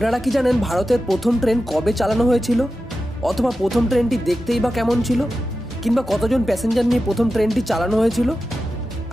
আপনারা কি জানেন ভারতের প্রথম ট্রেন কবে চালানো হয়েছিল? অথবা প্রথম ট্রেনটি দেখতেই বা কেমন ছিল? কিংবা কতজন প্যাসেঞ্জার নিয়ে প্রথম ট্রেনটি চালানো হয়েছিল?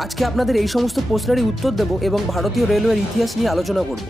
আজকে আপনাদের এই সমস্ত প্রশ্নেরই উত্তর দেব এবং ভারতীয় রেলওয়ের ইতিহাস নিয়ে আলোচনা করব।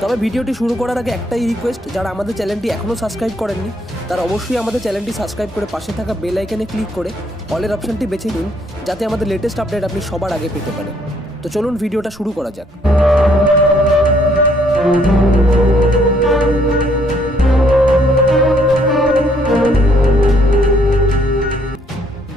তবে ভিডিওটি শুরু করার আগে একটাই রিকোয়েস্ট যারা আমাদের চ্যানেলটি এখনও সাবস্ক্রাইব করেননি, তারা অবশ্যই আমাদের চ্যানেলটি সাবস্ক্রাইব করে পাশে থাকা বেল আইকনে ক্লিক করে অলের অপশনটি বেছে নিন, যাতে আমাদের লেটেস্ট আপডেট আপনি সবার আগে পেতে পারেন। তো চলুন ভিডিওটা শুরু করা যাক।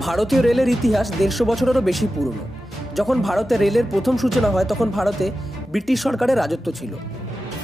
ভারতীয় রেলের ইতিহাস দেড়শো বছরেরও বেশি পুরনো। যখন ভারতে রেলের প্রথম সূচনা হয়, তখন ভারতে ব্রিটিশ সরকারের রাজত্ব ছিল।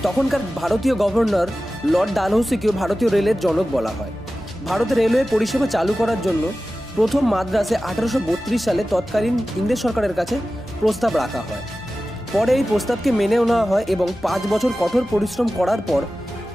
তখনকার ভারতীয় গভর্নর লর্ড ডালহৌসিকেও ভারতীয় রেলের জনক বলা হয়। ভারতে রেলওয়ে পরিষেবা চালু করার জন্য প্রথম মাদ্রাসে আঠারোশো বত্রিশ সালে তৎকালীন ইংরেজ সরকারের কাছে প্রস্তাব রাখা হয়। পরে এই প্রস্তাবকে মেনেও নেওয়া হয় এবং পাঁচ বছর কঠোর পরিশ্রম করার পর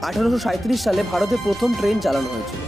আঠারোশো সালে ভারতে প্রথম ট্রেন চালানো হয়েছিল।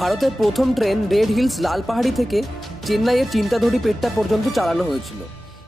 ভারতের প্রথম ট্রেন রেড হিলস লাল পাহাড়ি থেকে চেন্নাইয়ের চিন্তাধরি পেট্টা পর্যন্ত চালানো হয়েছিল।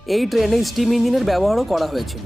এই ট্রেনে স্টিম ইঞ্জিনের ব্যবহারও করা হয়েছিল।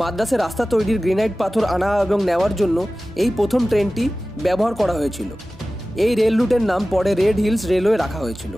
মাদ্রাসে রাস্তা তৈরির গ্রেনাইট পাথর আনা এবং নেওয়ার জন্য এই প্রথম ট্রেনটি ব্যবহার করা হয়েছিল। এই রেল রুটের নাম পরে রেড হিলস রেলওয়ে রাখা হয়েছিল।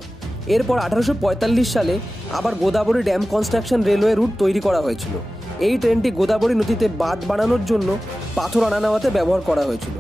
এরপর আঠারোশো পঁয়তাল্লিশ সালে আবার Godavari dam construction railway route তৈরি করা হয়েছিল। এই ট্রেনটি গোদাবরী নদীতে বাঁধ বানানোর জন্য পাথর আনা নেওয়াতে ব্যবহার করা হয়েছিল।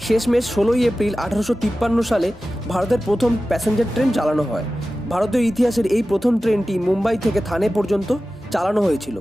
শেষমেশ ষোলোই এপ্রিল আঠারোশো তিপ্পান্ন সালে ভারতের প্রথম প্যাসেঞ্জার ট্রেন চালানো হয়। ভারতীয় ইতিহাসের এই প্রথম ট্রেনটি মুম্বাই থেকে থানে পর্যন্ত চালানো হয়েছিল।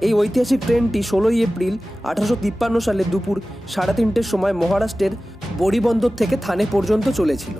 এই ঐতিহাসিক ট্রেনটি ষোলোই এপ্রিল আঠারোশো তিপ্পান্ন সালে দুপুর সাড়ে তিনটের সময় মহারাষ্ট্রের বড়িবন্দর থেকে থানে পর্যন্ত চলেছিল।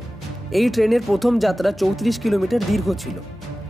এই ট্রেনের প্রথম যাত্রা চৌত্রিশ কিলোমিটার দীর্ঘ ছিল।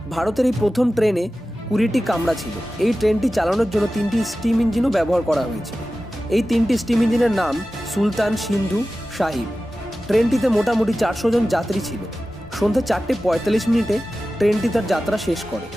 ভারতের এই প্রথম ট্রেনে কুড়িটি কামরা ছিল। এই ট্রেনটি চালানোর জন্য তিনটি স্টিম ইঞ্জিনও ব্যবহার করা হয়েছে। এই তিনটি স্টিম ইঞ্জিনের নাম সুলতান সিন্ধু সাহিব। ট্রেনটিতে মোটামুটি চারশো জন যাত্রী ছিল। সন্ধ্যে চারটে পঁয়তাল্লিশ মিনিটে ট্রেনটি তার যাত্রা শেষ করে।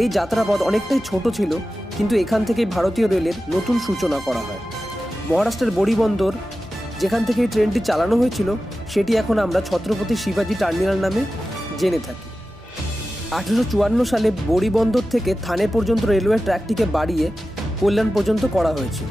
এই যাত্রাপথ অনেকটাই ছোট ছিল, কিন্তু এখান থেকেই ভারতীয় রেলের নতুন সূচনা করা হয়। মহারাষ্ট্রের বড়িবন্দর, যেখান থেকে এই ট্রেনটি চালানো হয়েছিল, সেটি এখন আমরা ছত্রপতি শিবাজি টার্মিনাল নামে জেনে থাকি। আঠেরোশো চুয়ান্ন সালে বড়িবন্দর থেকে থানে পর্যন্ত রেলওয়ে ট্র্যাকটিকে বাড়িয়ে কল্যাণ পর্যন্ত করা হয়েছিল।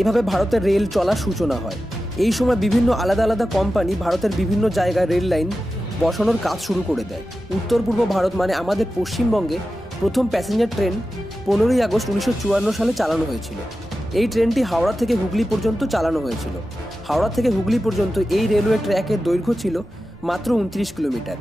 এভাবে ভারতের রেল চলার সূচনা হয়। এই সময় বিভিন্ন আলাদা আলাদা কোম্পানি ভারতের বিভিন্ন জায়গায় রেল লাইন বসানোর কাজ শুরু করে দেয়। উত্তর পূর্ব ভারত মানে আমাদের পশ্চিমবঙ্গে প্রথম প্যাসেঞ্জার ট্রেন পনেরোই আগস্ট উনিশশো চুয়ান্ন সালে চালানো হয়েছিল। এই ট্রেনটি হাওড়া থেকে হুগলি পর্যন্ত চালানো হয়েছিল। হাওড়া থেকে হুগলি পর্যন্ত এই রেলওয়ে ট্র্যাকের দৈর্ঘ্য ছিল মাত্র উনত্রিশ কিলোমিটার।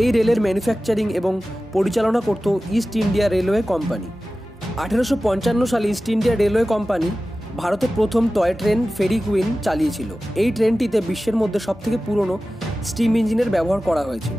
এই রেলের ম্যানুফ্যাকচারিং এবং পরিচালনা করত ইস্ট ইন্ডিয়া রেলওয়ে কোম্পানি। আঠেরোশো পঞ্চান্ন সালে ইস্ট ইন্ডিয়া রেলওয়ে কোম্পানি ভারতের প্রথম টয় ট্রেন ফেরি কুইন চালিয়েছিল। এই ট্রেনটিতে বিশ্বের মধ্যে সবথেকে পুরনো স্টিম ইঞ্জিনের ব্যবহার করা হয়েছিল।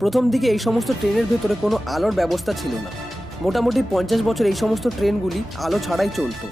প্রথম দিকে এই সমস্ত ট্রেনের ভেতরে কোনো আলোর ব্যবস্থা ছিল না। মোটামুটি পঞ্চাশ বছর এই সমস্ত ট্রেনগুলি আলো ছাড়াই চলত।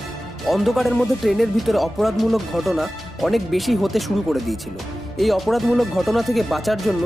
অন্ধকারের মধ্যে ট্রেনের ভিতরে অপরাধমূলক ঘটনা অনেক বেশি হতে শুরু করে দিয়েছিল। এই অপরাধমূলক ঘটনা থেকে বাঁচার জন্য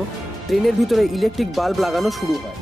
ট্রেনের ভিতরে ইলেকট্রিক বাল্ব লাগানো শুরু হয়।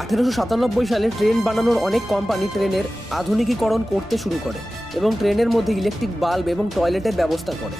আঠেরোশো সাতানব্বই সালে ট্রেন বানানোর অনেক কোম্পানি ট্রেনের আধুনিকীকরণ করতে শুরু করে এবং ট্রেনের মধ্যে ইলেকট্রিক বাল্ব এবং টয়লেটের ব্যবস্থা করে।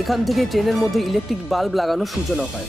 এখান থেকে ট্রেনের মধ্যে ইলেকট্রিক বাল্ব লাগানোর সূচনা হয়।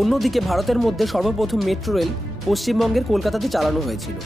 অন্যদিকে ভারতের মধ্যে সর্বপ্রথম মেট্রো রেল পশ্চিমবঙ্গের কলকাতাতে চালানো হয়েছিল।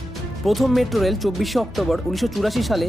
প্রথম মেট্রো রেল চব্বিশে অক্টোবর উনিশশো চুরাশি সালে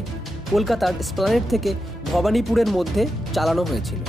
কলকাতার স্প্লানেট থেকে ভবানীপুরের মধ্যে চালানো হয়েছিল।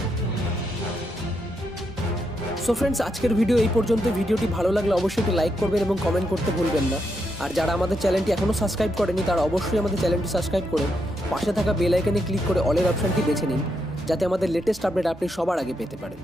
সো ফ্রেন্ডস আজকের ভিডিও এই পর্যন্ত ভিডিওটি ভালো লাগলে অবশ্যই একটি লাইক করবেন এবং কমেন্ট করতে ভুলবেন না আর যারা আমাদের চ্যানেলটি এখনও সাবস্ক্রাইব করেনি, তারা অবশ্যই আমাদের চ্যানেলটি সাবস্ক্রাইব করে পাশে থাকা বেল আইকনে ক্লিক করে অলের অপশানটি বেছে নিন, যাতে আমাদের লেটেস্ট আপডেট আপনি সবার আগে পেতে পারেন